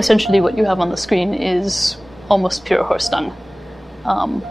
essentially, what you have on the screen is almost pure horse dung. Um,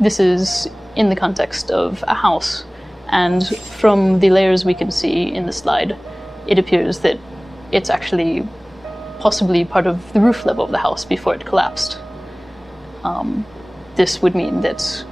this is in the context of a house, and from the layers we can see in the slide, it appears that it's actually possibly part of the roof level of the house before it collapsed. Um, this would mean that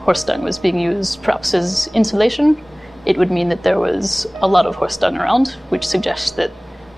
horse dung was being used perhaps as insulation. It would mean that there was a lot of horse dung around, which suggests that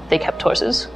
they kept horses.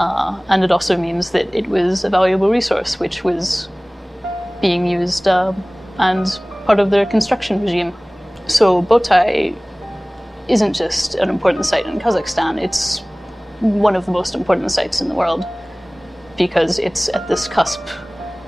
Uh, and it also means that it was a valuable resource, which was being used uh, and part of their construction regime. So Botai isn't just an important site in Kazakhstan, it's one of the most important sites in the world because it's at this cusp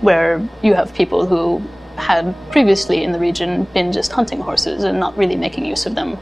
where you have people who had previously in the region been just hunting horses and not really making use of them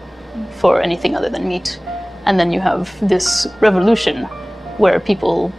for anything other than meat. And then you have this revolution where people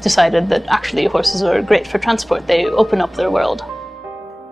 decided that actually horses are great for transport, they open up their world.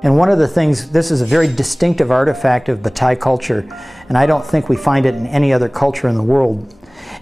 And one of the things, this is a very distinctive artifact of Botai culture, and I don't think we find it in any other culture in the world.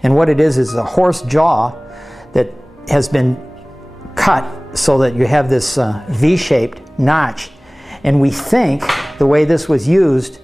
And what it is is a horse jaw that has been cut so that you have this uh, V shaped notch. And we think the way this was used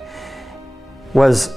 was.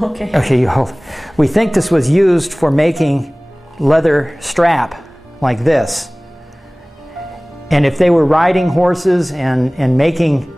Okay. Okay, you hold. We think this was used for making leather strap like this. And if they were riding horses and, and making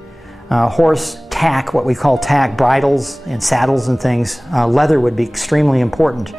uh, horse tack, what we call tack, bridles and saddles and things, uh, leather would be extremely important.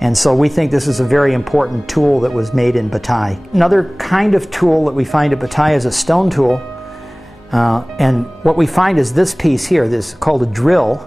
And so we think this is a very important tool that was made in Botai. Another kind of tool that we find at Botai is a stone tool. Uh, and what we find is this piece here, this is called a drill.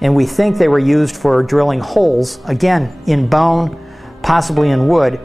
And we think they were used for drilling holes, again, in bone, possibly in wood.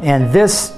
And this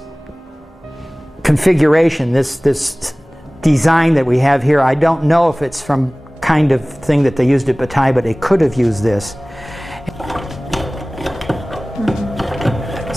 configuration, this, this design that we have here, I don't know if it's from kind of thing that they used at Botai, but they could have used this.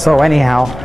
So anyhow,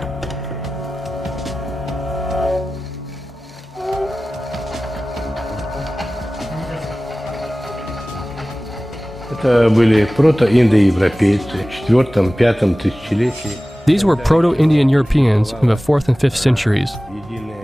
Это были протоиндоевропейцы в 4-5 тысячелетии. These were Proto Indian Europeans in the 4th and 5th centuries,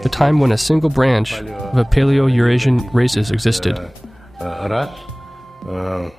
the time when a single branch of the Paleo Eurasian races existed. Рас э,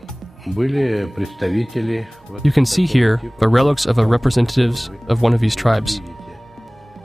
были представители You can see here the relics of the representatives of one of these tribes.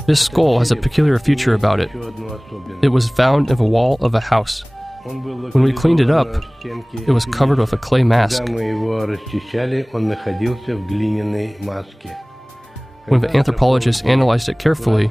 This skull has a peculiar feature about it. It was found in the wall of a house. when we cleaned it up, it was covered with a clay mask. When the anthropologists analyzed it carefully,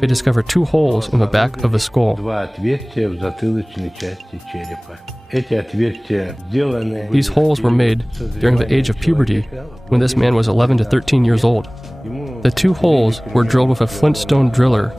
they discovered two holes in the back of the skull. These holes were made during the age of puberty when this man was 11 to 13 years old. The two holes were drilled with a flintstone driller,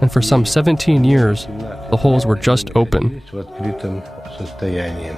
and for some 17 years, the holes were just open. в открытом состоянии.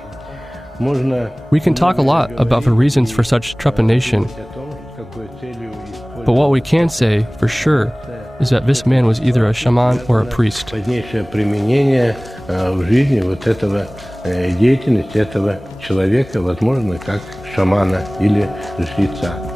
Можно We can talk a lot about the reasons for such trepanation, о том, с какой целью использовать but what we can say for sure is that this man was either a shaman or a priest. позднейшее применение э, в жизни вот этого э, деятельности этого человека, возможно, как шамана или жреца.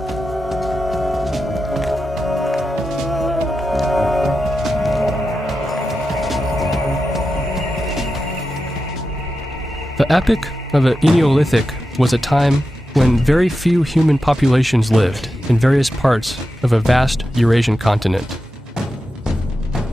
Epoch of the Neolithic was a time when very few human populations lived in various parts of a vast Eurasian continent.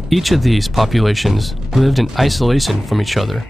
Each of these populations lived in isolation from each other.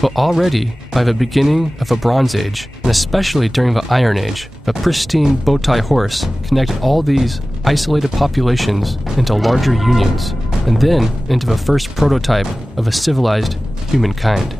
But already, by the beginning of the Bronze Age, and especially during the Iron Age, the pristine Botai horse connected all these isolated populations into larger unions, and then into the first prototype of a civilized humankind.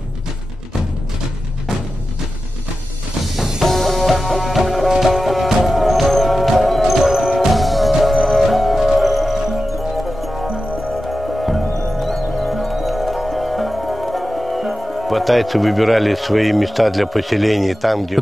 The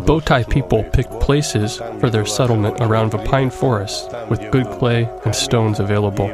Botai people picked places for their settlement around the pine forests, with good clay and stones available,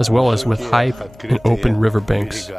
as well as with high and open riverbanks.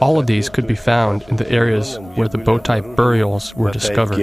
All of these could be found in the areas where the Botai burials were discovered.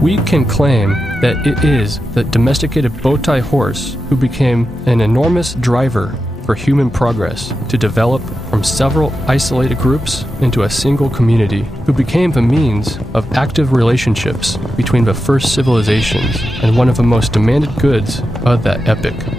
We can claim that it is the domesticated Botai horse who became an enormous driver for human progress to develop from several isolated groups into a single community, who became the means of active relationships between the first civilizations and one of the most demanded goods of that epoch.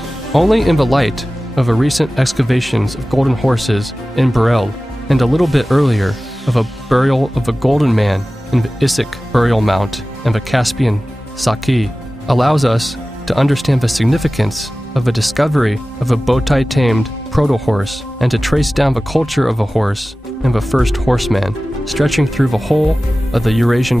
Only in the light of a recent excavations of golden horses in Berel, and a little bit earlier of a burial of a golden man in the Issyk burial mount and the Caspian Saki, allows us to understand the significance of a discovery of a Botai tamed proto horse and to trace down the culture of a horse and the first horseman, stretching through the whole of the Eurasian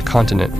continent.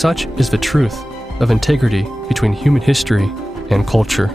Such is the truth of integrity between human history and culture.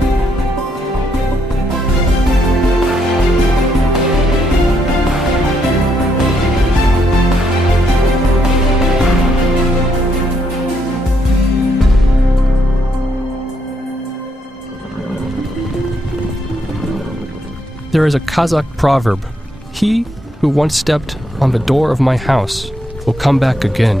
There is a Kazakh proverb He who once stepped on the door of my house will come back again,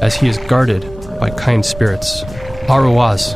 as he is guarded by kind spirits. Aruaz.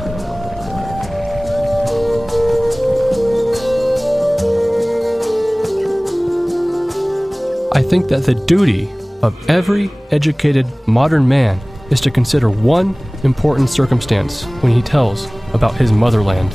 I think that the duty of every educated modern man is to consider one important circumstance when he tells about his motherland.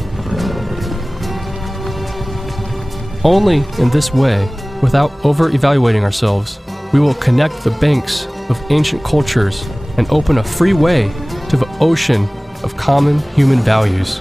Only in this way, without over evaluating ourselves, we will connect the banks of ancient cultures and open a free way to the ocean of common human values.